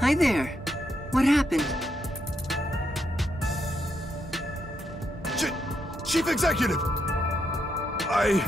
Hi there. What happened? Ch Chief Executive! I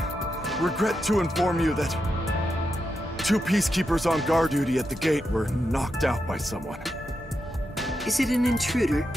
regret to inform you that two peacekeepers on guard duty at the gate were knocked out by someone. Is it an intruder?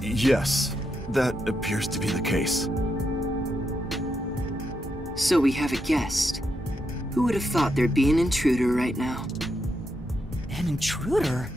Yes, that appears to be the case. So we have a guest. Who would have thought there'd be an intruder right now? An intruder?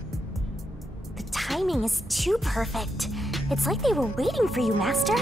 The timing is too perfect. It's like they were waiting for you, Master.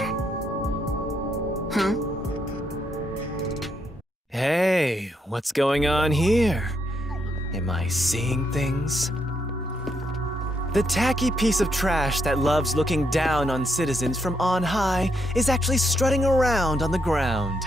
Huh? Hey, what's going on here? Am I seeing things? The tacky piece of trash that loves looking down on citizens from on high is actually strutting around on the ground.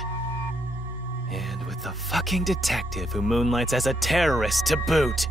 And with a fucking detective who moonlights as a terrorist to boot.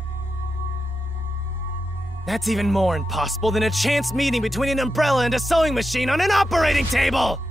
That's even more impossible than a chance meeting between an umbrella and a sewing machine on an operating table!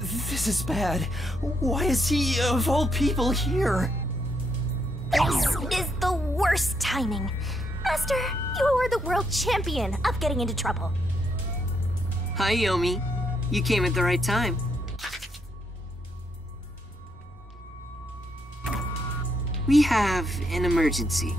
This is bad. Why is he, of all people, here? This is the worst timing. Master, you are the world champion of getting into trouble. Hi, Yomi. You came at the right time. We have an emergency.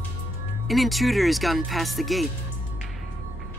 An intruder has gotten past the gate.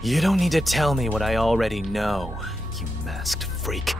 You don't need to tell me what I already know, you masked freak.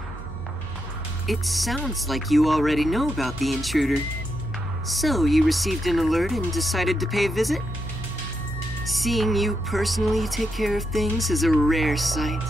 It sounds like you already know about the intruder. So, you received an alert and decided to pay a visit? Seeing you personally take care of things is a rare sight.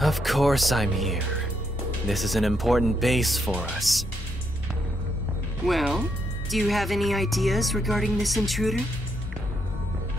Of course I'm here. This is an important base for us. Well, do you have any ideas regarding this intruder?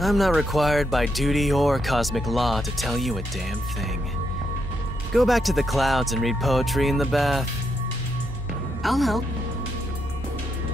I'm not required by duty or cosmic law to tell you a damn thing. Go back to the clouds and read poetry in the bath. I'll help.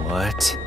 What?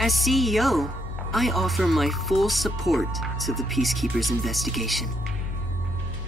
As CEO, I offer my full support to the Peacekeepers' investigation.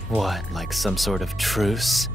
What, like some sort of truce?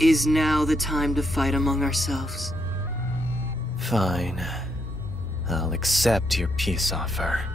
Is now the time to fight among ourselves? Fine. I'll accept your peace offer.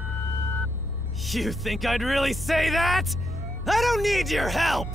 You think I'd really say that? I don't need your help!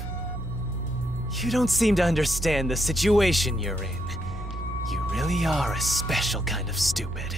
You don't seem to understand the situation you're in. You really are a special kind of stupid.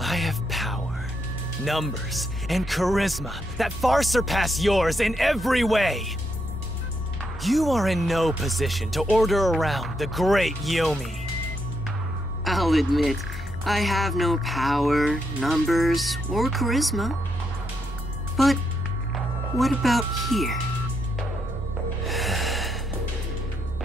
I have power, numbers, and charisma that far surpass yours in every way. You are in no position to order around the great Yomi. I'll admit, I have no power, numbers, or charisma. But what about here?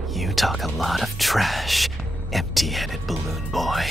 You talk a lot of trash, empty-headed balloon boy.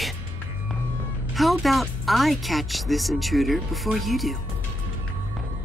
How about I catch this intruder before you do?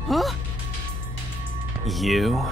Huh? You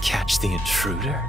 catch the intruder?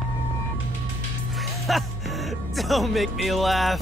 Don't make me laugh.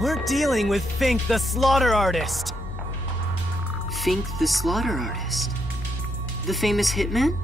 We're dealing with Fink the slaughter artist. Fink the Slaughter Artist. The famous hitman?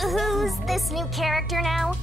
Who's this new character now?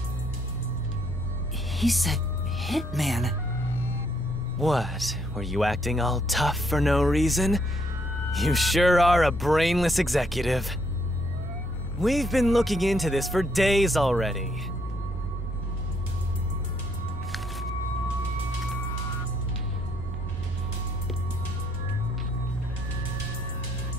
He said Hitman. What? Were you acting all tough for no reason? You sure are a brainless executive. We've been looking into this for days already.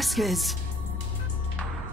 Dr. Huesca is.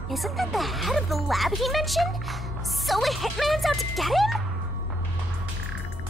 Isn't that the head of the lab he mentioned? So a hitman's out to get him?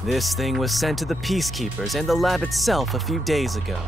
This thing was sent to the Peacekeepers and the lab itself a few days ago.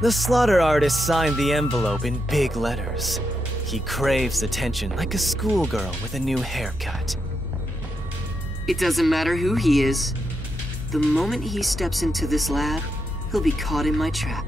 The slaughter artist signed the envelope in big letters. He craves attention like a schoolgirl with a new haircut. It doesn't matter who he is. The moment he steps into this lab, he'll be caught in my trap.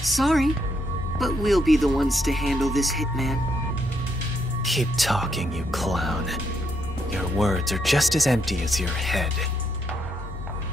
Sorry, but we'll be the ones to handle this hitman. Keep talking, you clown. Your words are just as empty as your head.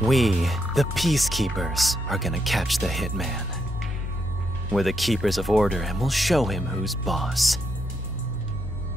We, the Peacekeepers, are gonna catch the hitman. We're the keepers of order and we'll show him who's boss.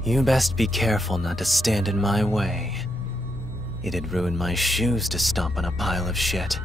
You best be careful not to stand in my way. It'd ruin my shoes to stomp on a pile of shit.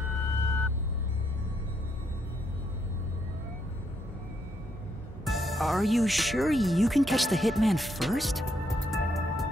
Are you sure you can catch the hitman first?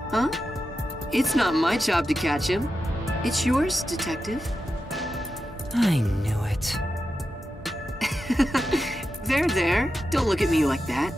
Huh? It's not my job to catch him. It's yours, Detective. I knew it. There, there. Don't look at me like that.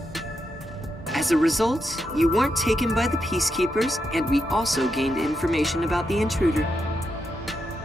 As a result, you weren't taken by the Peacekeepers, and we also gained information about the intruder.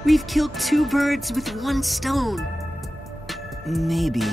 We've killed two birds with one stone. Maybe,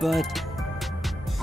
but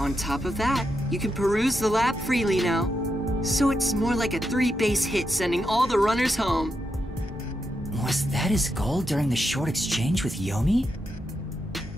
On top of that, you can peruse the lab freely now. So it's more like a three base hit sending all the runners home. was that his goal during the short exchange with Yomi?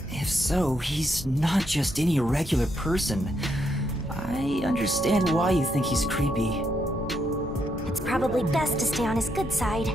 If so, he's not just any regular person. I understand why you think he's creepy. It's probably best to stay on his good side.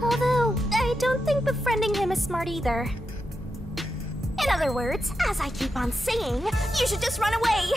Although, I don't think befriending him is smart either. In other words, as I keep on saying, you should just run away!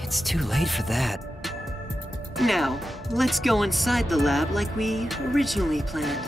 It's too late for that. Now, let's go inside the lab like we originally planned.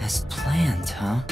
As planned, huh?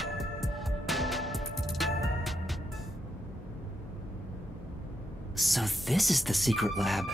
So this is the secret lab.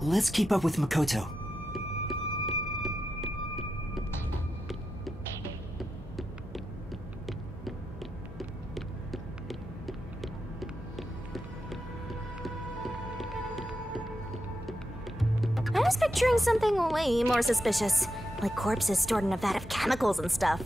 Let's keep up with Makoto. Way more suspicious, like corpses stored in a vat of chemicals and stuff.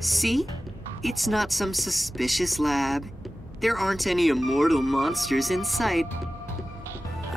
See? It's not some suspicious lab. There aren't any immortal monsters in sight.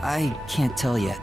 I can't tell yet.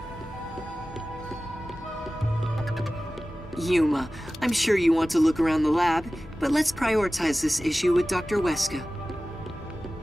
Yuma, I'm sure you want to look around the lab, but let's prioritize this issue with Dr. Huesca.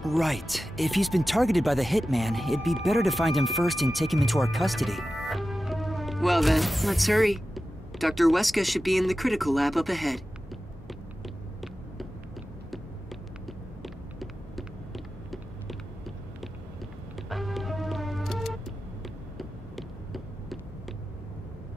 Right. If he's been targeted by the hitman, it'd be better to find him first and take him into our custody. Well then, let's hurry. Dr. Huesca should be in the critical lab up ahead.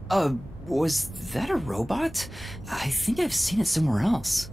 Uh, was that a robot? I think I've seen it somewhere else.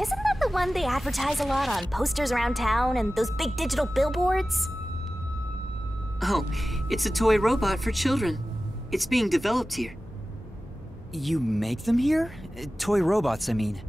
Isn't that the one they advertise a lot on posters around town and those big digital billboards? Oh, it's a toy robot for children. It's being developed here. You make them here? Uh, Toy robots, I mean.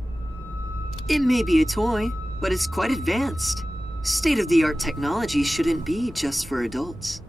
It may be a toy, but it's quite advanced. State-of-the-art technology shouldn't be just for adults.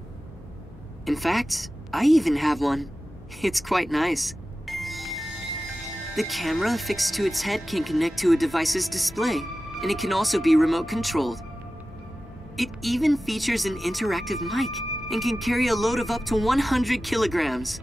In fact, I even have one. It's quite nice. The camera affixed to its head can connect to a device's display, and it can also be remote controlled. It even features an interactive mic and can carry a load of up to 100 kilograms.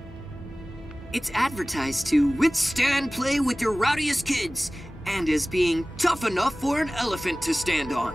It's advertised to withstand play with your rowdiest kids and as being tough enough for an elephant to stand on.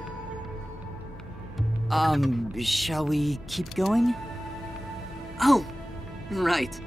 Um, shall we keep going? Oh, right.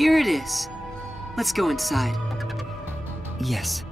Here it is. Let's go inside. Yes.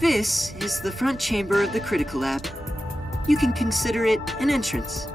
This is the front chamber of the Critical Lab. You can consider it an entrance.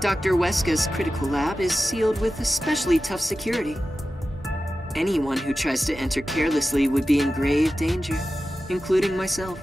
Dr. Huesca's Critical Lab is sealed with especially tough security. Anyone who tries to enter carelessly would be in grave danger, including myself.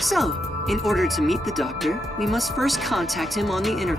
So, in order to meet the doctor, we must first contact him on the inter-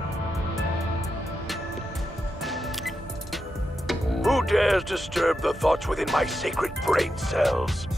Who dares disturb the thoughts within my sacred brain cells?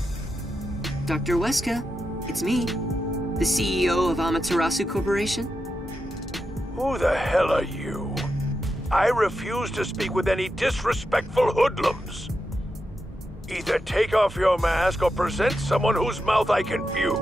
Dr. Huesca, it's me, the CEO of Amaterasu Corporation. Who the hell are you? I refuse to speak with any disrespectful hoodlums. Either take off your mask or present someone whose mouth I can view.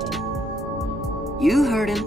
You heard him.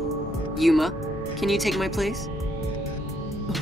Yuma, can you take my place?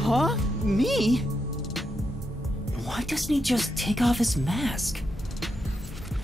Huh? Me? Why doesn't he just take off his mask?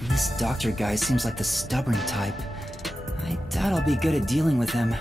This doctor guy seems like the stubborn type. I doubt I'll be good at dealing with him.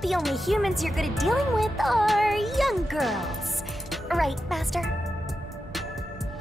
The only humans you're good at dealing with are young girls. Right, Master?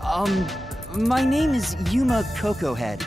Um, my name is Yuma Kokohead.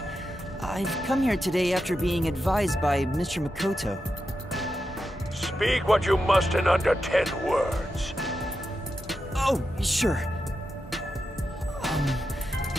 I've come here today after being advised by Mr. Makoto. Speak what you must in under ten words. Oh, sure. Um,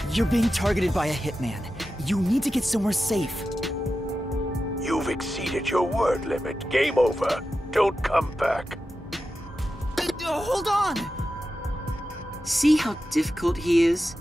you're being targeted by a hitman. You need to get somewhere safe. You've exceeded your word limit. Game over. Don't come back. Uh, hold on! See how difficult he is?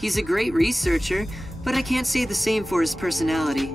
He's a great researcher, but I can't say the same for his personality.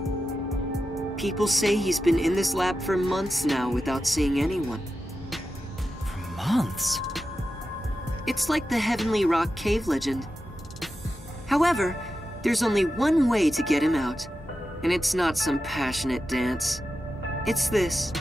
People say he's been in this lab for months now without seeing anyone. For months? It's like the Heavenly Rock Cave legend. However, there's only one way to get him out, and it's not some passionate dance. It's this.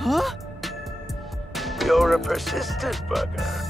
Huh? You're a persistent bugger.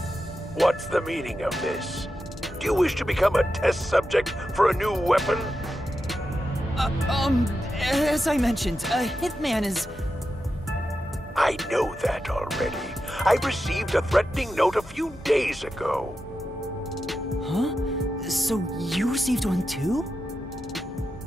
What's the meaning of this? Do you wish to become a test subject for a new weapon? Uh, um, as I mentioned, a hitman is... I know that already. I received a threatening note a few days ago. Huh? So you received one too?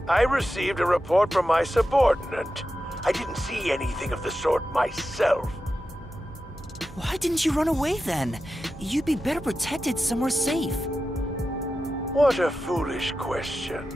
I received a report from my subordinate. I didn't see anything of the sort myself. Why didn't you run away then? You'd be better protected somewhere safe. What a foolish question.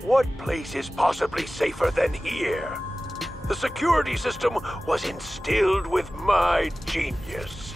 What place is possibly safer than here? The security system was instilled with my genius.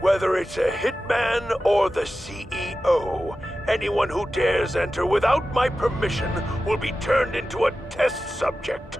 Whether it's a hitman or the CEO, anyone who dares enter without my permission will be turned into a test subject.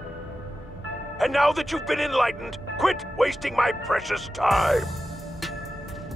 And now that you've been enlightened, quit wasting my precious time.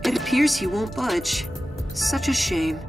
It appears he won't budge. Such a shame.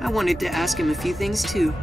I wanted to ask him a few things too.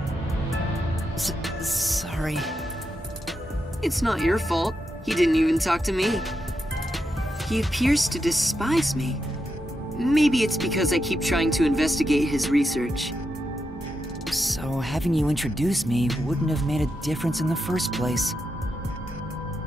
S sorry. It's not your fault. He didn't even talk to me. He appears to despise me. Maybe it's because I keep trying to investigate his research. So having you introduce me wouldn't have made a difference in the first place.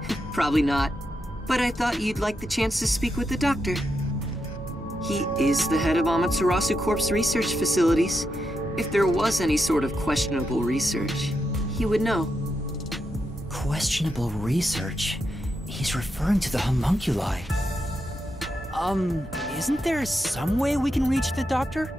Probably not. But I thought you'd like the chance to speak with the doctor. He is the head of Amaterasu Corp's research facilities. If there was any sort of questionable research, he would know. Questionable research? He's referring to the homunculi. Um, isn't there some way we can reach the doctor?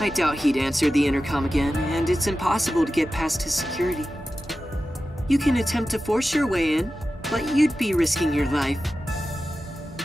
I doubt he'd answer the intercom again, and it's impossible to get past his security. You can attempt to force your way in, but you'd be risking your life.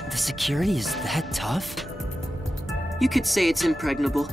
The security is that tough? You could say it's impregnable.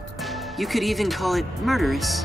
You could even call it murderous.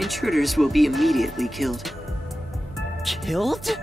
Intruders will be immediately killed. Killed?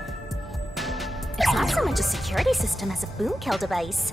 It's not so much a security system as a boom kill device.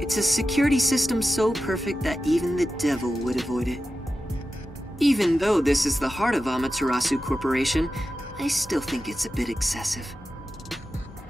It's a security system so perfect that even the devil would avoid it. Even though this is the heart of Amaterasu Corporation, I still think it's a bit excessive.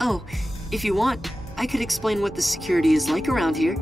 Oh, if you want, I could explain what the security is like around here.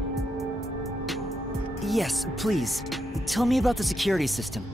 Yes, please. Tell me about the security system.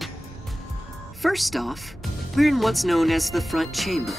First off, we're in what's known as the front chamber.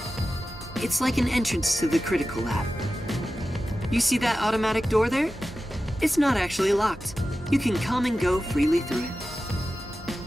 It's like an entrance to the critical lab. You see that automatic door there? It's not actually locked. You can come and go freely through it.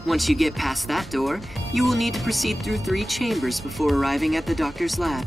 Once you get past that door, you will need to proceed through three chambers before arriving at the doctor's lab.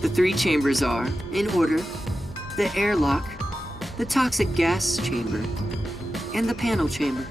The three chambers are, in order, the airlock, the toxic gas chamber, and the panel chamber.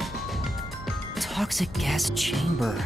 Toxic gas chamber.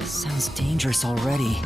Sounds dangerous already.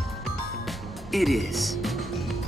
It is.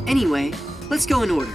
Anyway, let's go in order.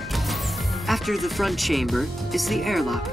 After the front chamber is the airlock.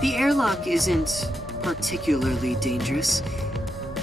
The airlock isn't particularly dangerous.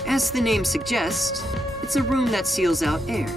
As the name suggests, it's a room that seals out air.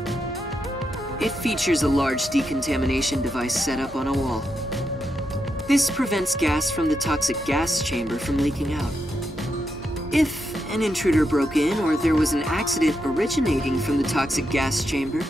It features a large decontamination device set up on a wall. This prevents gas from the toxic gas chamber from leaking out. If an intruder broke in or there was an accident originating from the toxic gas chamber,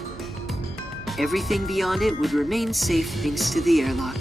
everything beyond it would remain safe thanks to the airlock.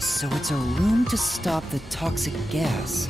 So it's a room to stop the toxic gas.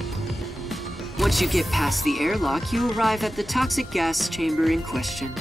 Once you get past the airlock, you arrive at the toxic gas chamber in question.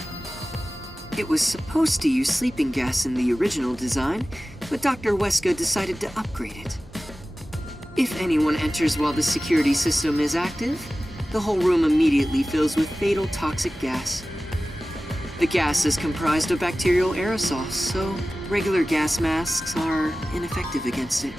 It was supposed to use sleeping gas in the original design, but Dr. Huesca decided to upgrade it. If anyone enters while the security system is active, the whole room immediately fills with fatal toxic gas. The gas is comprised of bacterial aerosols, so regular gas masks are ineffective against it.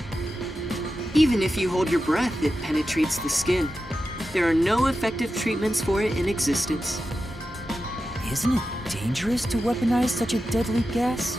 Even if you hold your breath, it penetrates the skin. There are no effective treatments for it in existence. Isn't it dangerous to weaponize such a deadly gas?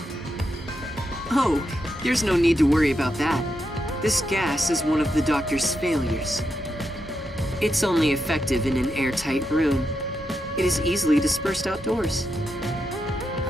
Oh, there's no need to worry about that. This gas is one of the doctor's failures. It's only effective in an airtight room. It is easily dispersed outdoors.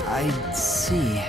I see.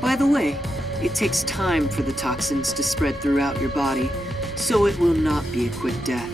By the way, it takes time for the toxins to spread throughout your body, so it will not be a quick death.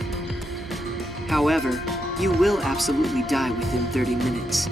However, you will absolutely die within 30 minutes.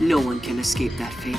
No one can escape that fate.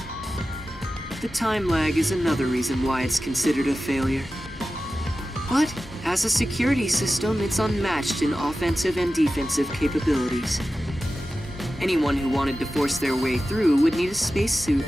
The time lag is another reason why it's considered a failure. But as a security system, it's unmatched in offensive and defensive capabilities. Anyone who wanted to force their way through would need a spacesuit.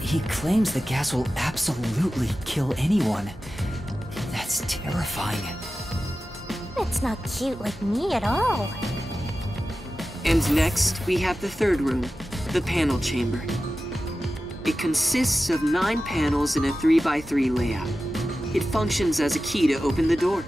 He claims the gas will absolutely kill anyone. That's terrifying. It's not cute like me at all. And next, we have the third room, the panel chamber. It consists of nine panels in a 3x3 layout. It functions as a key to open the door.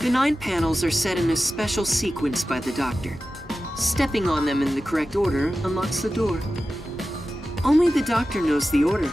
The nine panels are set in a special sequence by the doctor. Stepping on them in the correct order unlocks the door. Only the doctor knows the order.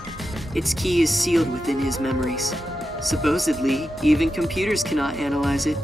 Its key is sealed within his memories. Supposedly, even computers cannot analyze it.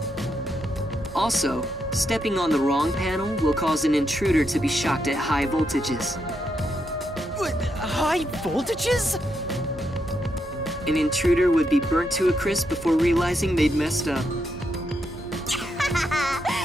Also, stepping on the wrong panel will cause an intruder to be shocked at high voltages. What, high voltages? An intruder would be burnt to a crisp before realizing they'd messed up.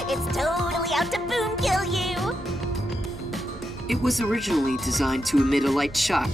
it's totally out to boom kill you. It was originally designed to emit a light shock,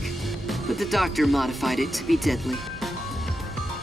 but the doctor modified it to be deadly.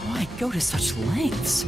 Why go to such lengths?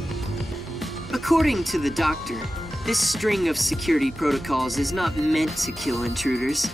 According to the doctor, this string of security protocols is not meant to kill intruders.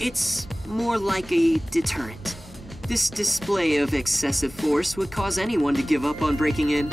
It's more like a deterrent. This display of excessive force would cause anyone to give up on breaking in.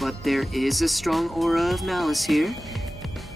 But there is a strong aura of malice here.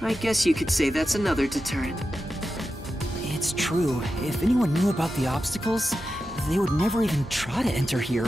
I guess you could say that's another deterrent. It's true. If anyone knew about the obstacles, they would never even try to enter here.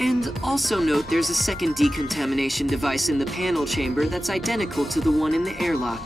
And also note there's a second decontamination device in the panel chamber that's identical to the one in the airlock.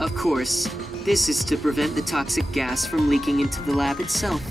Of course, this is to prevent the toxic gas from leaking into the lab itself.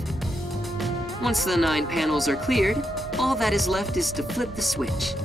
Once the nine panels are cleared, all that is left is to flip the switch.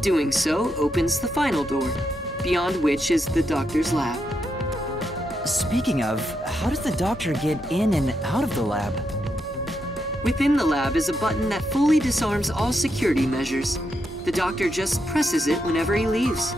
Doing so opens the final door, beyond which is the doctor's lab. Speaking of, how does the doctor get in and out of the lab? Within the lab is a button that fully disarms all security measures. The doctor just presses it whenever he leaves.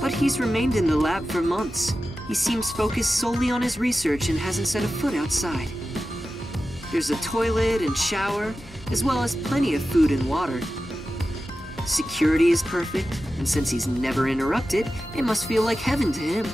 But he's remained in the lab for months. He seems focused solely on his research and hasn't set a foot outside. There's a toilet and shower, as well as plenty of food and water. Security is perfect, and since he's never interrupted, it must feel like heaven to him.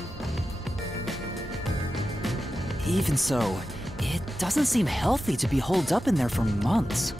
Even so, it doesn't seem healthy to be holed up in there for months.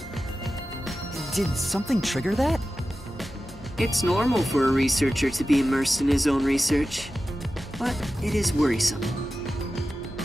Did something trigger that? It's normal for a researcher to be immersed in his own research, but it is worrisome.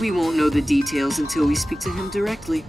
We won't know the details until we speak to him directly,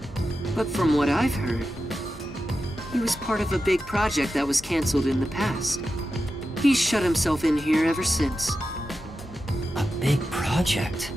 but from what I've heard, he was part of a big project that was cancelled in the past. He's shut himself in here ever since. A big project.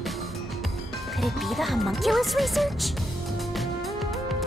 Could it be the homunculus research?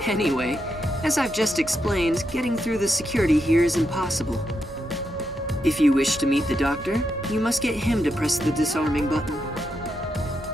Anyway, as I've just explained, getting through the security here is impossible. If you wish to meet the doctor, you must get him to press the disarming button.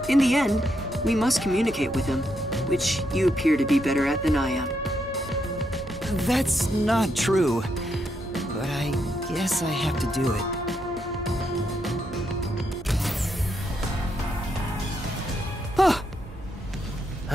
In the end, we must communicate with him, which you appear to be better at than I am. That's not true. But I guess I have to do it.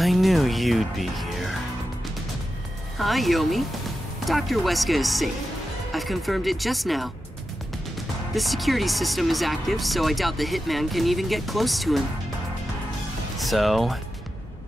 I knew you'd be here. Hi, Yomi. Dr. Huesca is safe. I've confirmed it just now. The security system is active, so I doubt the hitman can even get close to him. So,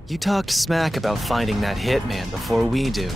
you talked smack about finding that hitman before we do.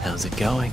How's it going?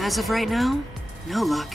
As of right now, no luck.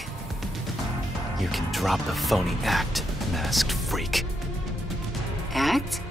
You can drop the phony act, masked freak. Act?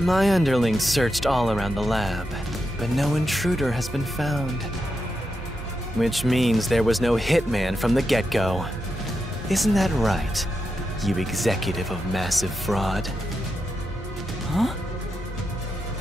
My underlings searched all around the lab, but no intruder has been found. Which means there was no hitman from the get-go. Isn't that right, you executive of massive fraud? Huh?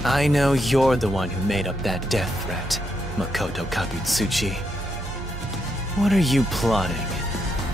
I know you're the one who made up that death threat, Makoto Kagutsuchi. What are you plotting?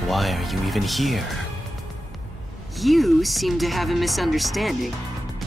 Why are you even here? You seem to have a misunderstanding.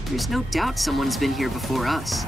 There's no doubt someone's been here before us.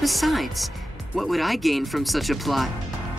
Besides, what would I gain from such a plot?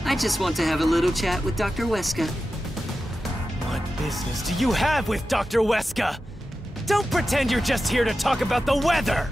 I just want to have a little chat with Dr. Huesca. What business do you have with Dr. Huesca? Don't pretend you're just here to talk about the weather!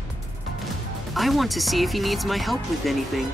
I want to see if he needs my help with anything.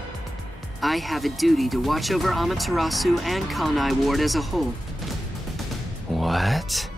I have a duty to watch over Amaterasu and Kanai Ward as a whole. What?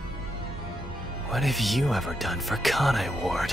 What have you ever done for Kanai Ward?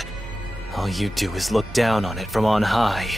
All you do is look down on it from on high.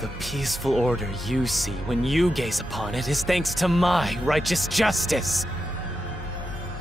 The peaceful order you see when you gaze upon it is thanks to my righteous justice.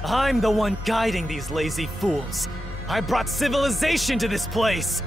I'm the one guiding these lazy fools. I brought civilization to this place.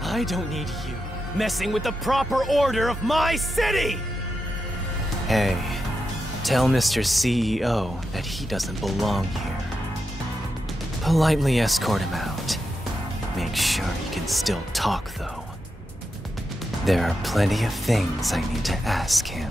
I don't need you messing with the proper order of my city! Hey, tell Mr. CEO that he doesn't belong here. Politely escort him out. Make sure he can still talk, though. There are plenty of things I need to ask him.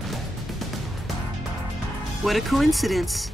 What a coincidence.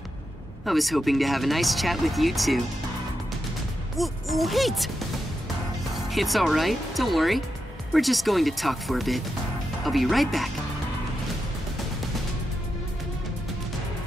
I was hoping to have a nice chat with you two. W wait! It's alright, don't worry. We're just going to talk for a bit. I'll be right back.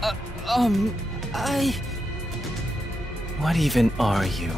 Uh, um, I... What even are you?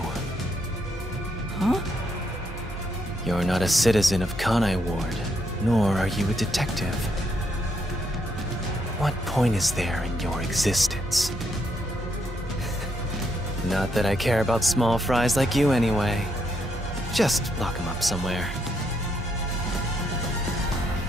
Huh? You're not a citizen of Kanai Ward, nor are you a detective. What point is there in your existence? not that I care about small fries like you anyway. Just lock him up somewhere.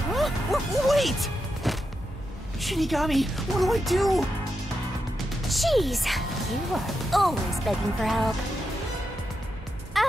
Huh? Wait! Shinigami, what do I do? Jeez, you are always begging for help.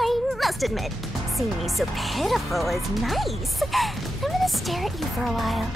I must admit, seeing you so pitiful is nice. I'm gonna stare at you for a while.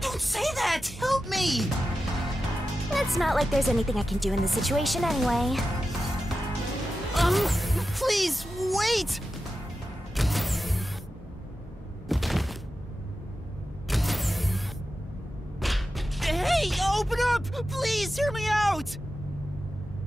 Don't say that! Help me! It's not like there's anything I can do in this situation anyway. Um, please, wait! Hey, open up! Please, hear me out!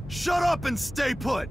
Shut up and stay put!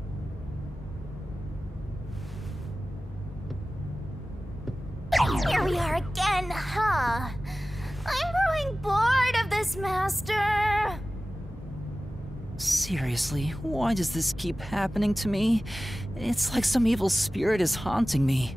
Again, huh? I'm growing bored of this, Master. Seriously, why does this keep happening to me? It's like some evil spirit is haunting me.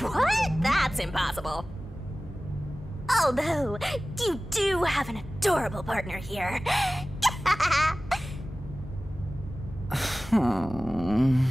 What? That's impossible. Although, you do have an adorable partner here. Hmm.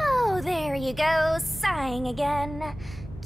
oh, there you go, sighing again.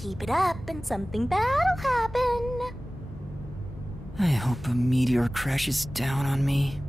Keep it up and something bad'll happen. I hope a meteor crashes down on me.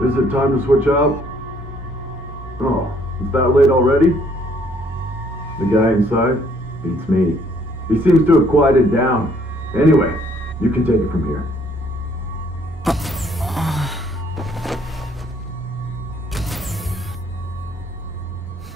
Is it time to switch out? Oh, it's that late already? The guy inside beats me. He seems to have quieted down. Anyway, you can take it from here.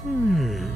Hmm.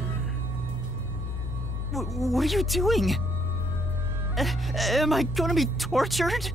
W what are you doing? A am I gonna be tortured?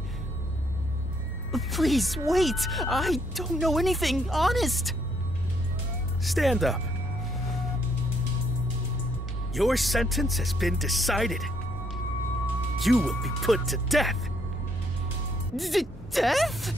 Please, wait! I don't know anything, honest! Stand up. Your sentence has been decided. You will be put to death. D death?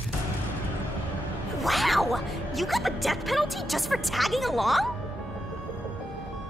Wow! You got the death penalty just for tagging along?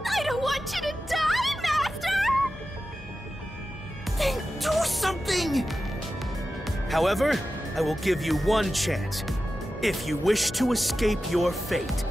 I don't want you to die, Master! Then do something! However, I will give you one chance. If you wish to escape your fate,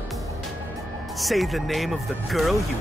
say the name of the girl you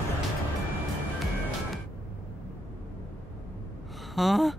Huh?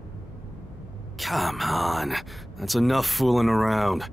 Come on. That's enough fooling around.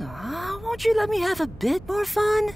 Aw, won't you let me have a bit more fun?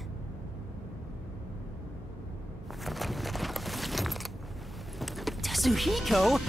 Desuhiko?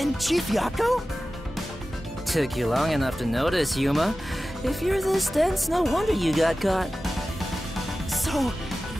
And Chief Yakou? Took you long enough to notice, Yuma. If you're this dense, no wonder you got caught. So,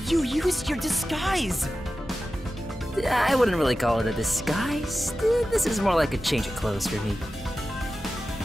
you used your disguise! I wouldn't really call it a disguise. This is more like a change of clothes for me.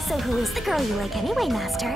So who is the girl you like anyway, Master?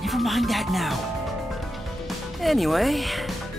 Never mind that now. Anyway,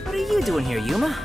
what are you doing here, Yuma?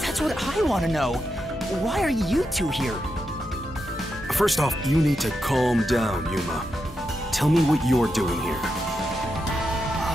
That's what I want to know. Why are you two here? First off, you need to calm down, Yuma. Tell me what you're doing here.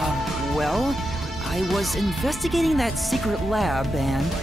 Um, well, I was investigating that secret lab and...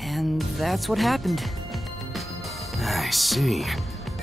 And that's what happened. I see.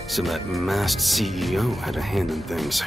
So that masked CEO had a hand in things.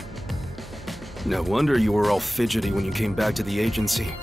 No wonder you were all fidgety when you came back to the agency.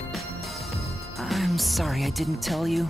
I'm sorry I didn't tell you.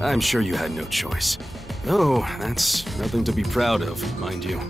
I'm sure you had no choice. Oh, that's nothing to be proud of, mind you.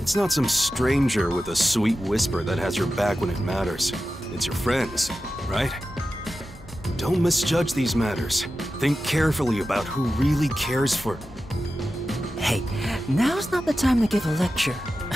It's not some stranger with a sweet whisper that has your back when it matters. It's your friends, right? Don't misjudge these matters. Think carefully about who really cares for... Hey, now's not the time to give a lecture.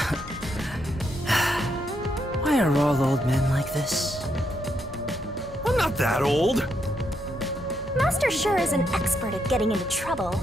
Why are all old men like this? I'm not that old! Master sure is an expert at getting into trouble.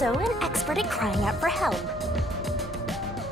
You're also an expert at crying out for help.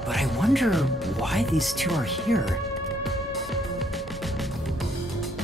But I wonder why these two are here.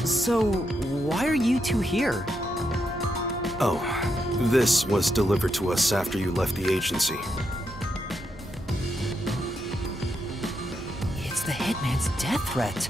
So, why are you two here? Oh, this was delivered to us after you left the agency. It's the Hitman's death threat.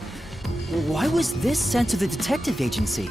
Why was this sent to the detective agency?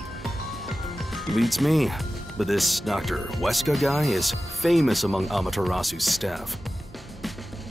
Beats me. But this Dr. Huesca guy is famous among Amaterasu's staff.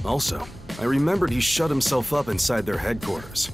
Also, I remembered he shut himself up inside their headquarters.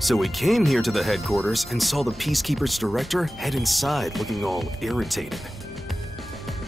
So we came here to the headquarters and saw the Peacekeeper's director head inside looking all irritated.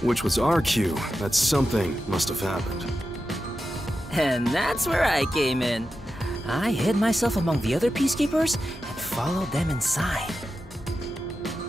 Which was our cue that something must have happened. And that's where I came in. I hid myself among the other peacekeepers and followed them inside.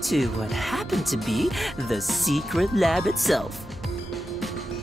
To what happened to be the secret lab itself.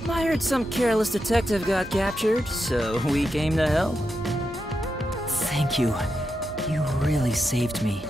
I heard some careless detective got captured, so we came to help. Thank you. You really saved me.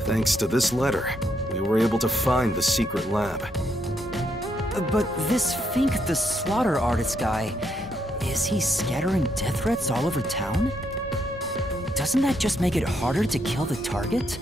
Thanks to this letter, we were able to find the secret lab. But this Fink the slaughter artist guy, is he scattering death threats all over town? Doesn't that just make it harder to kill the target?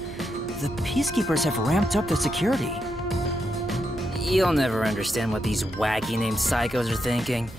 The Peacekeepers have ramped up their security. You'll never understand what these wacky named psychos are thinking.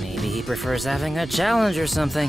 Maybe he prefers having a challenge or something.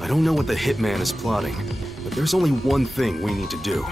I don't know what the hitman is plotting, but there's only one thing we need to do.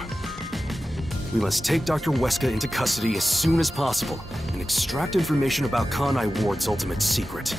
We must take Dr. Huesca into custody as soon as possible and extract information about Kanai Ward's ultimate secret.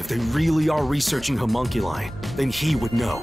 If they really are researching homunculi, then he would know.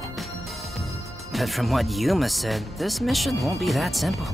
But from what Yuma said, this mission won't be that simple.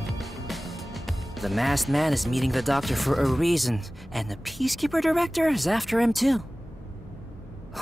The masked man is meeting the doctor for a reason, and the Peacekeeper Director is after him too.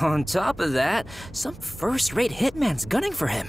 On top of that, some first-rate hitman's gunning for him.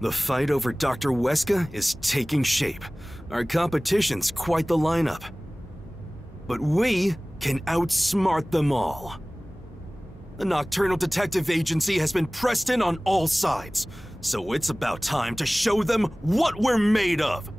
The fight over Dr. Huesca is taking shape. Our competition's quite the lineup. But we can outsmart them all. The Nocturnal Detective Agency has been pressed in on all sides, so it's about time to show them what we're made of.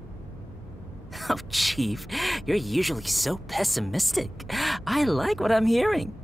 Oh, Chief, you're usually so pessimistic. I like what I'm hearing.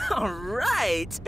All right,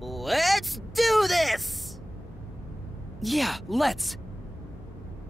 let's do this! Yeah, let's.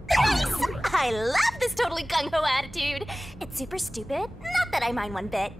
Nice! I love this totally gung-ho attitude. It's super stupid, not that I mind one bit.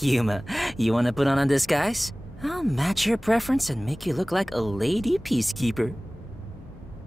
Yuma, you wanna put on a disguise? I'll match your preference and make you look like a lady peacekeeper.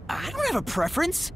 I don't have a preference.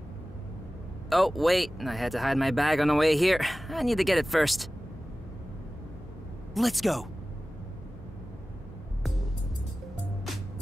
Oh, wait, I had to hide my bag on the way here. I need to get it first. Let's go.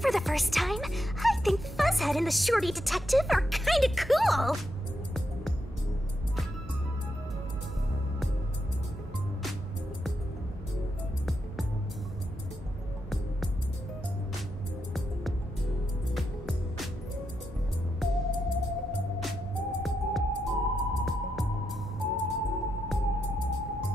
For the first time, I think Fuzzhead and the Shorty Detective are kinda cool.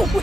Whoa!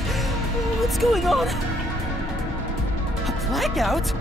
What's going on? A blackout?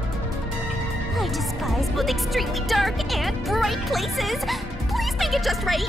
I despise both extremely dark and bright places. Please make it just right.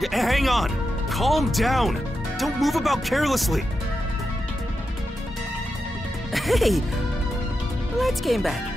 Y- Hang on! Calm down! Don't move about carelessly! Hey! Lights came back.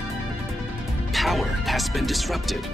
Power has been disrupted.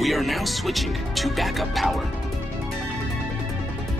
We are now switching to backup power.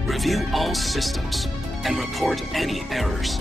Review all systems and report any errors.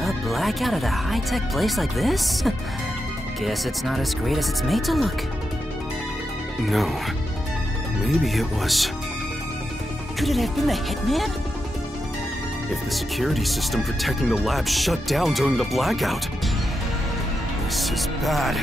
A blackout at a high-tech place like this? Guess it's not as great as it's made to look. No. Maybe it was. Could it have been the hitman? If the security system protecting the lab shut down during the blackout. This is bad.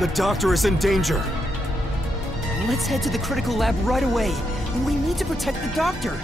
The doctor is in danger. Let's head to the critical lab right away. We need to protect the doctor.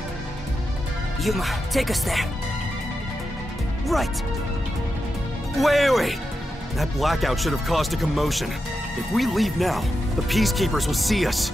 Yuma, take us there. Right. Wait, wait! That blackout should have caused a commotion. If we leave now, the Peacekeepers will see us.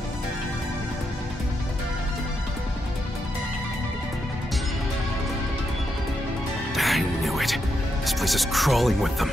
I knew it. This place is crawling with them.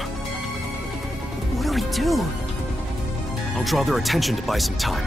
What do we do? I'll draw their attention to buy some time.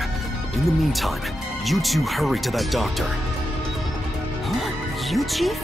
In the meantime, you two hurry to that doctor. Huh? You, Chief?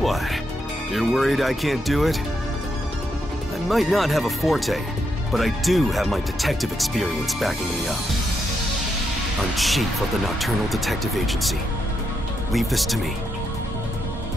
What? You're worried I can't do it? I might not have a forte, but I do have my detective experience backing me up. I'm chief of the Nocturnal Detective Agency. Leave this to me.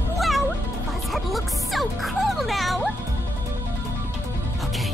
Wow! Fuzzhead looks so cool now! Okay,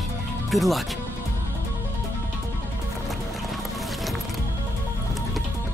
good luck.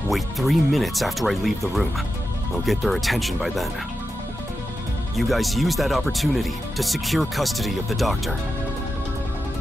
Wait three minutes after I leave the room. I'll get their attention by then. You guys use that opportunity to secure custody of the doctor.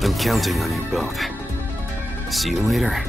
I'm counting on you both. See you later.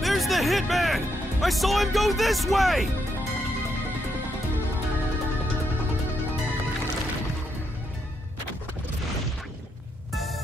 There's the hitman! I saw him go this way!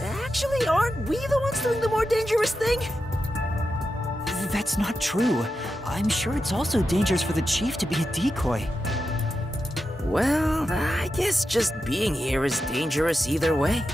Actually, aren't we the ones doing the more dangerous thing? That's not true. I'm sure it's also dangerous for the Chief to be a decoy. Well, I guess just being here is dangerous either way.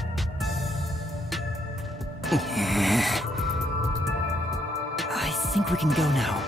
I think we can go now.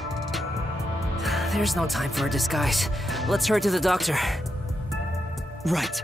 There's no time for a disguise. Let's hurry to the doctor. Right.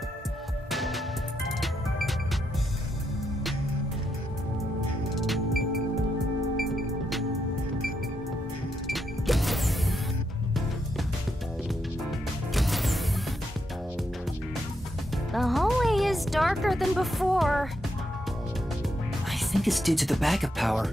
Think it's due to the backup power.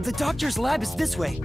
The doctor's lab is this way.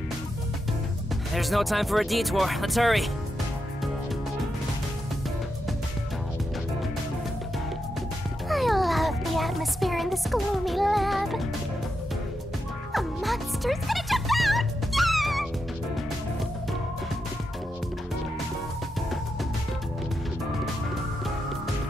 There's no time for a detour. Let's hurry. I love the atmosphere in this gloomy lab. A monster's gonna jump out! Yeah!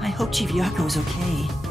I hope Chief Yakou is okay.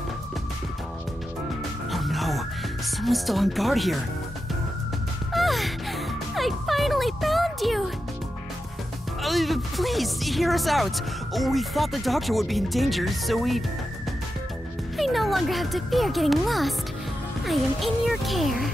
Someone's still on guard here. Ah, I finally found you! Uh, please, hear us out. We thought the doctor would be in danger, so we... I no longer have to fear getting lost. I am in your care.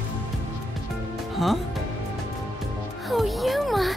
Huh? Oh, Yuma!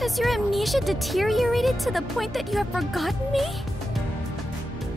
Has your amnesia deteriorated to the point that you have forgotten me?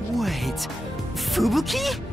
Wait, Fubuki?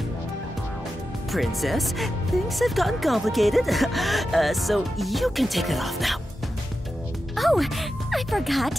Princess, things have gotten complicated. uh, so you can take it off now. Oh, I forgot.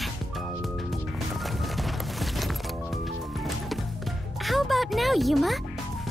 How about now, Yuma?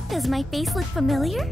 Does my face look familiar?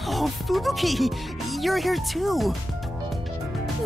Oh, Fubuki, you're here too.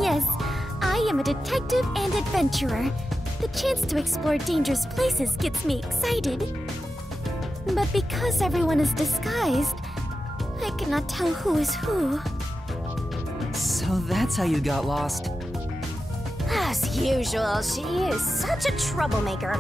Yes, I am a detective and adventurer. The chance to explore dangerous places gets me excited. But because everyone is disguised, I cannot tell who is who. So that's how you got lost. As usual, she is such a troublemaker.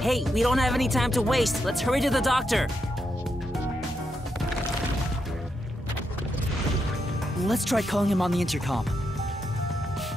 Hey, we don't have any time to waste. Let's hurry to the doctor. Let's try calling him on the intercom.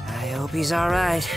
I hope he's alright.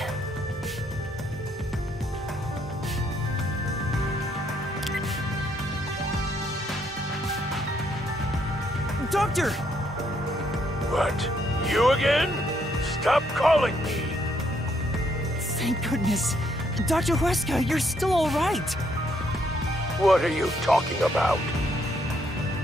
Dr. Huesca, you're still alright. What are you talking about?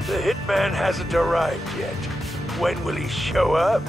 The hitman hasn't arrived yet. When will he show up?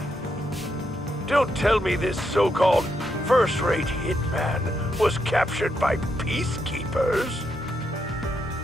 Don't tell me this so-called first-rate hitman was captured by peacekeepers.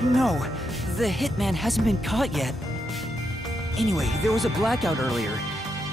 No, the hitman hasn't been caught yet. Anyway, there was a blackout earlier.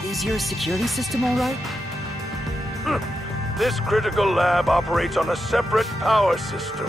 Is your security system alright? Hmm. This critical lab operates on a separate power system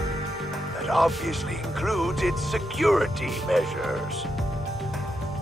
that obviously includes its security measures.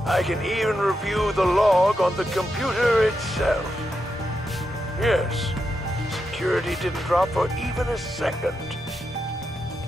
I can even review the log on the computer itself. Yes, security didn't drop for even a second.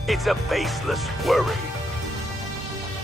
It's a baseless worry.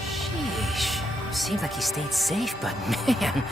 Sheesh. Seems like he stayed safe, but man,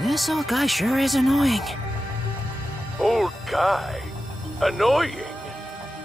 this old guy sure is annoying. Old guy. Annoying.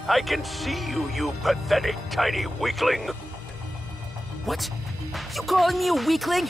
I can see you, you pathetic tiny weakling. What? You calling me a weakling?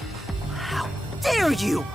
How dare you?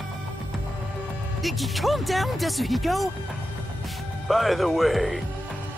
Calm down, Desuhiko! By the way,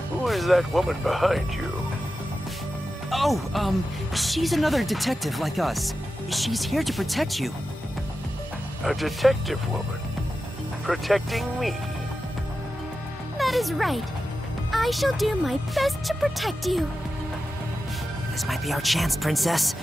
who is that woman behind you? Oh, um, she's another detective like us. She's here to protect you. A detective woman. Protecting me. That is right. I shall do my best to protect you. This might be our chance, Princess.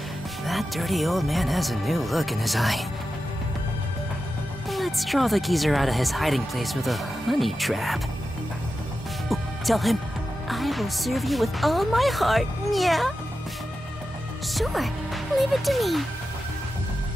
That dirty old man has a new look in his eye. Let's draw the geezer out of his hiding place with a honey trap. Ooh, tell him, I will serve you with all my heart, yeah? Sure, leave it to me.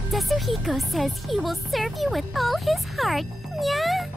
Desuhiko says he will serve you with all his heart, yeah?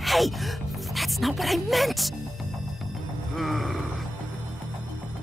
Hey, that's not what I meant! Hmm.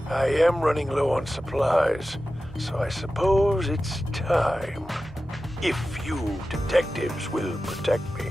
I am running low on supplies, so I suppose it's time. If you detectives will protect me.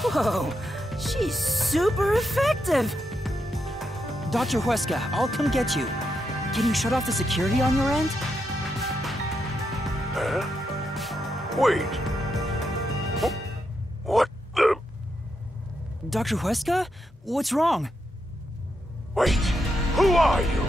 Whoa, she's super effective! Dr. Huesca, I'll come get you. Can you shut off the security on your end? Huh? Wait. Dr. Huesca? What's wrong? Wait! Who are you?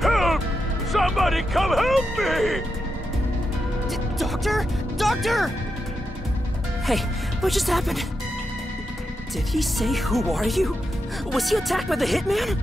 Help! Somebody come help me! D doctor? Doctor! Hey, what just happened? Did he say, Who are you? Was he attacked by the hitman?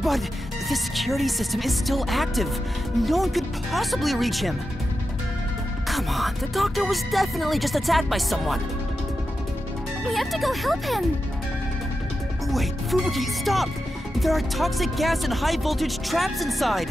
But the security system is still active. No one could possibly reach him. Come on, the doctor was definitely just attacked by someone. We have to go help him. Wait, Fubuki, stop! There are toxic gas and high voltage traps inside.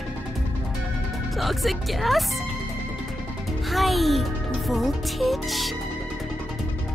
Toxic gas? High voltage?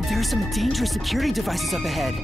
There are some dangerous security devices up ahead.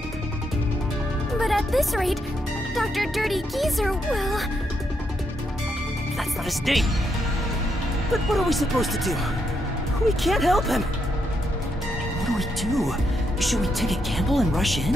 But at this rate, Dr. Dirty Geezer will... That's not his name. But what are we supposed to do? We can't help him. What do we do? Should we take a gamble and rush in?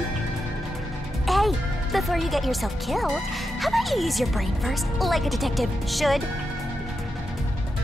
Hey, before you get yourself killed, how about you use your brain first, like a detective should?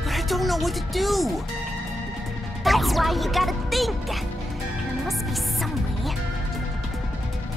But I don't know what to do. That's why you gotta think. There must be some way.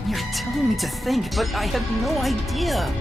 You're telling me to think, but I have no idea.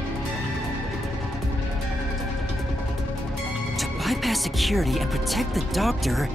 To bypass security and protect the doctor,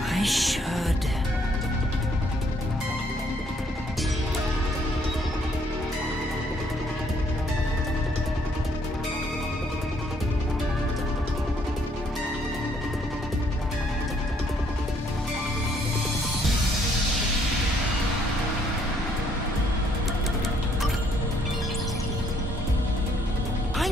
I should...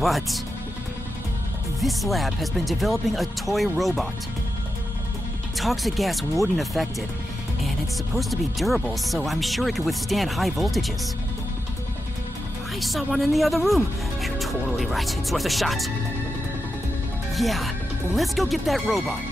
what? This lab has been developing a toy robot. Toxic gas wouldn't affect it, and it's supposed to be durable, so I'm sure it could withstand high voltages. I saw one in the other room. You're totally right. It's worth a shot. Yeah, let's go get that robot.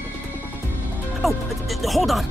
Oh, uh, hold on.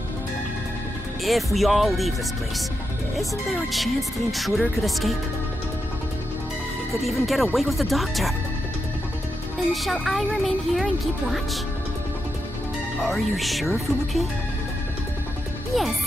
If we all leave this place, isn't there a chance the intruder could escape? Could even get away with the doctor. Then shall I remain here and keep watch? Are you sure, Fubuki? Yes.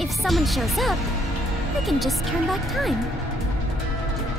If someone shows up, I can just turn back time.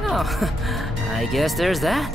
Oh, I guess there's that.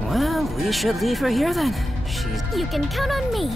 Well, we should leave her here then. She's. You can count on me.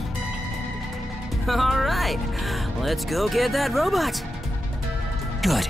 All right, let's go get that robot. Good.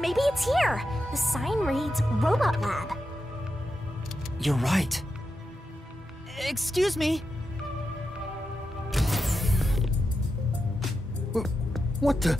Maybe it's here. The sign reads Robot Lab. You're right. Excuse me. What the?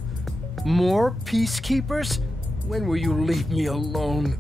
More peacekeepers? When will you leave me alone?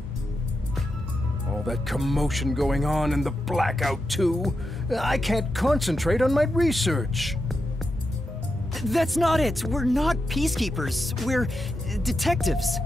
All that commotion going on and the blackout, too. I can't concentrate on my research. That's not it. We're not peacekeepers. We're detectives.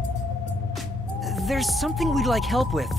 There's something we'd like help with.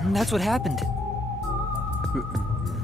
And that's what happened.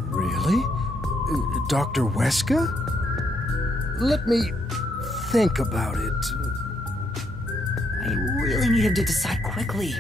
Really? Uh, Dr. Huesca? Let me think about it. I really need him to decide quickly.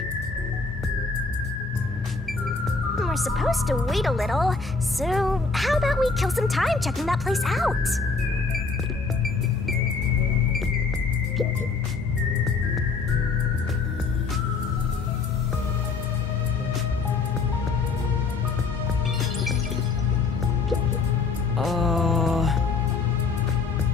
We're supposed to wait a little, so how about we kill some time checking that place out?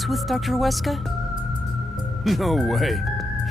Close with Dr. Huesca? No way.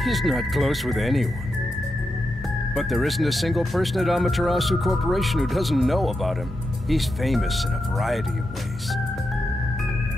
He's not close with anyone. But there isn't a single person at Amaterasu Corporation who doesn't know about him. He's famous in a variety of ways.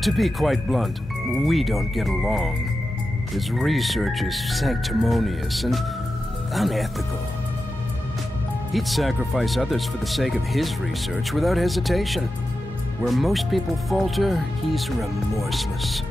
To be quite blunt, we don't get along. His research is sanctimonious and unethical. He'd sacrifice others for the sake of his research without hesitation. Where most people falter, he's remorseless.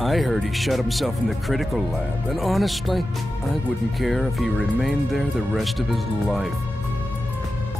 I heard he shut himself in the critical lab, and honestly, I wouldn't care if he remained there the rest of his life.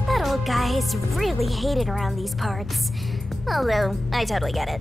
That old guy is really hated around these parts. Although, I totally get it.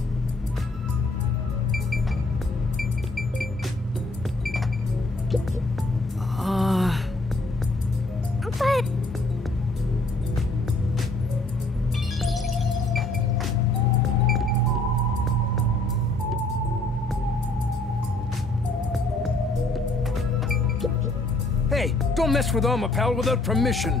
Mess with Amapal, without permission.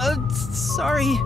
Uh, sorry.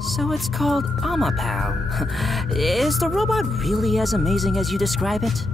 So it's called Amapal. Is the robot really as amazing as you describe it?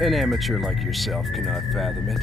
An amateur like yourself cannot fathom it.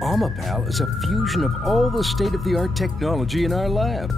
Amapal is a fusion of all the state-of-the-art technology in our lab.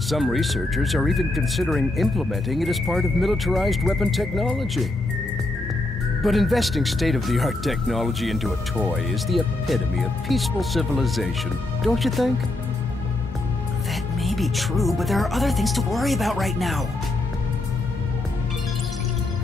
Some researchers are even considering implementing it as part of militarized weapon technology. But investing state-of-the-art technology into a toy is the epitome of peaceful civilization, don't you think? That may be true, but there are other things to worry about right now.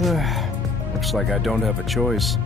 Looks like I don't have a choice.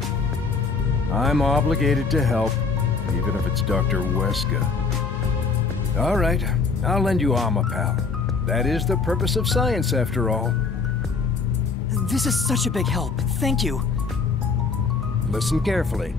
I'm obligated to help, even if it's Dr. Huesca. All right, I'll lend you Amapal. That is the purpose of science, after all. This is such a big help. Thank you. Listen carefully.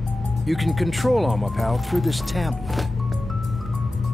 You can control Amapal through this tablet.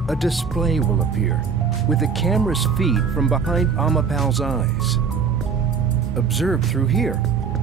A display will appear, with the camera's feed from behind Amapal's eyes. Observe through here,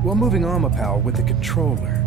while moving Amapal with the controller.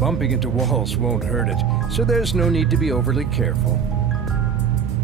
Bumping into walls won't hurt it, so there's no need to be overly careful.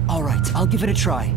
All right, I'll give it a try.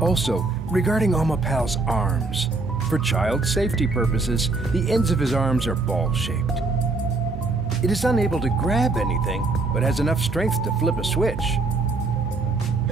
Also, regarding Amapal's arms, for child safety purposes, the ends of his arms are ball-shaped. It is unable to grab anything, but has enough strength to flip a switch.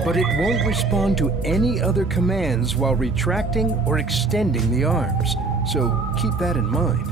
But it won't respond to any other commands while retracting or extending the arms, so keep that in mind.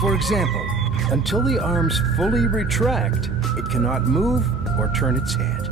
For example, until the arms fully retract, it cannot move or turn its head.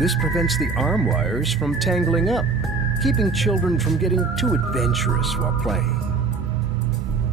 This prevents the arm wires from tangling up, keeping children from getting too adventurous while playing.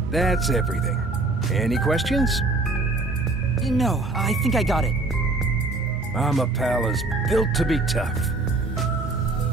That's everything. Any questions? No, I think I got it. Amapal is built to be tough.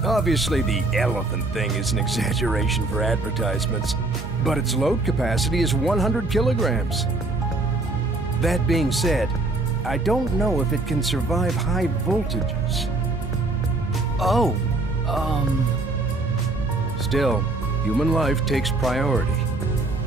Obviously, the elephant thing is an exaggeration for advertisements, but its load capacity is 100 kilograms. That being said, I don't know if it can survive high voltages. Oh, um. Still, human life takes priority.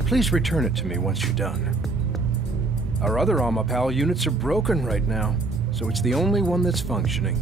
Please return it to me once you're done. Our other Amapal units are broken right now, so it's the only one that's functioning.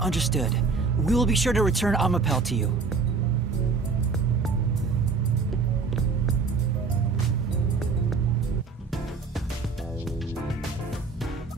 Understood. We will be sure to return Amapal to you.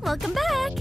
welcome back.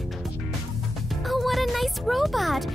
Oh, what a nice robot.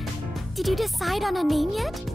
Did you decide on a name yet?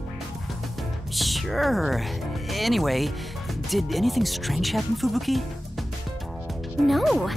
Sure. Anyway, did anything strange happen, Fubuki? No.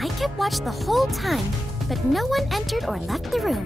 I kept watch the whole time, but no one entered or left the room.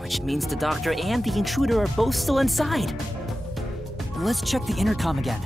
which means the doctor and the intruder are both still inside. Let's check the intercom again.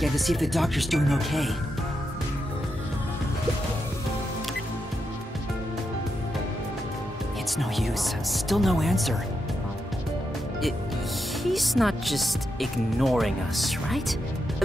Again to see if the doctor's doing okay. It's no use. Still no answer. I- he's not just ignoring us, right?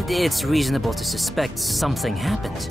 It's reasonable to suspect something happened.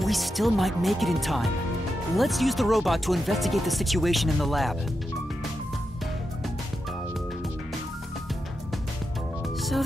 We still might make it in time. Let's use the robot to investigate the situation in the lab.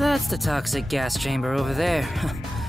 That's the toxic gas chamber over there.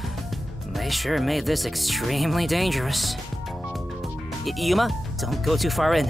they sure made this extremely dangerous. Y- Yuma, don't go too far in.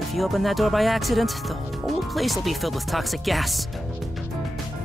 If you open that door by accident, the whole place will be filled with toxic gas.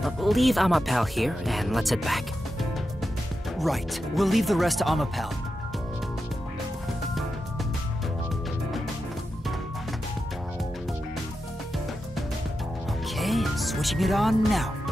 Uh, leave Amapal here, and let's head back. Right. We'll leave the rest to Amapal. Okay, switching it on now.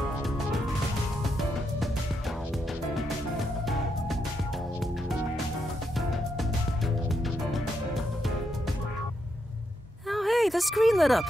Screen lit up.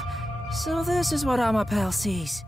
So this is what Amapal sees.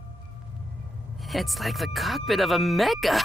It's like the cockpit of a mecha.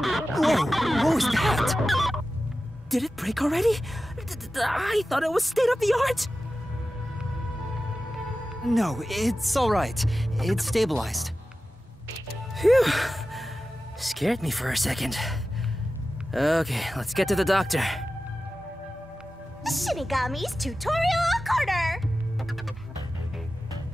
Whoa, what was that? Did it break already? D- I thought it was state of the art. No, it's alright. It's stabilized. Phew. Scared me for a second. Okay, let's get to the doctor. Shinigami's tutorial corner!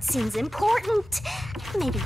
Part seems important. Maybe.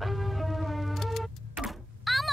I'm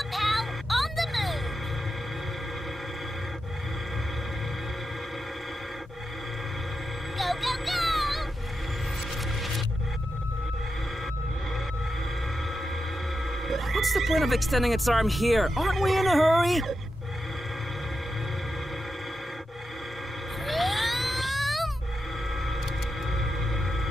a pal on the move. Go, go, go! What's the point of extending its arm here? Aren't we in a hurry?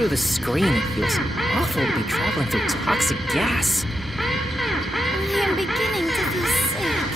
Through the screen, it feels awful to be traveling through toxic gas. I am beginning to feel sick.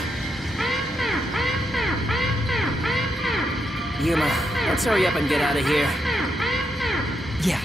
Yuma, let's hurry up and get out of here. Yeah,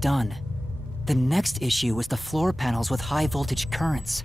Done. The next issue is the floor panels with high voltage currents.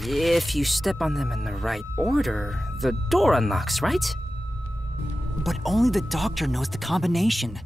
If you step on them in the right order, the door unlocks, right? But only the doctor knows the combination.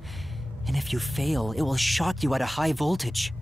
And if you fail, it will shock you at a high voltage.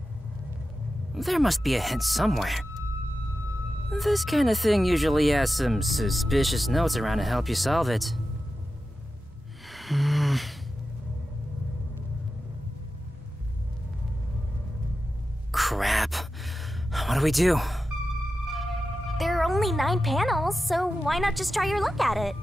There must be a hint somewhere. This kind of thing usually has some suspicious notes around to help you solve it. What do we do? There are only nine panels, so why not just try your luck at it?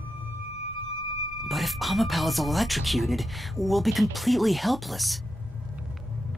But if Amapal is electrocuted, we'll be completely helpless.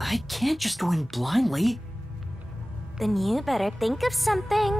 I can't just go in blindly. Then you better think of something.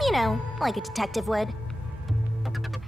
You know, like a detective would.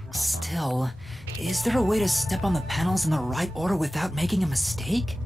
Still, is there a way to step on the panels in the right order without making a mistake?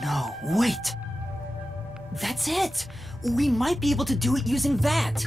No, wait! That's it! We might be able to do it using that!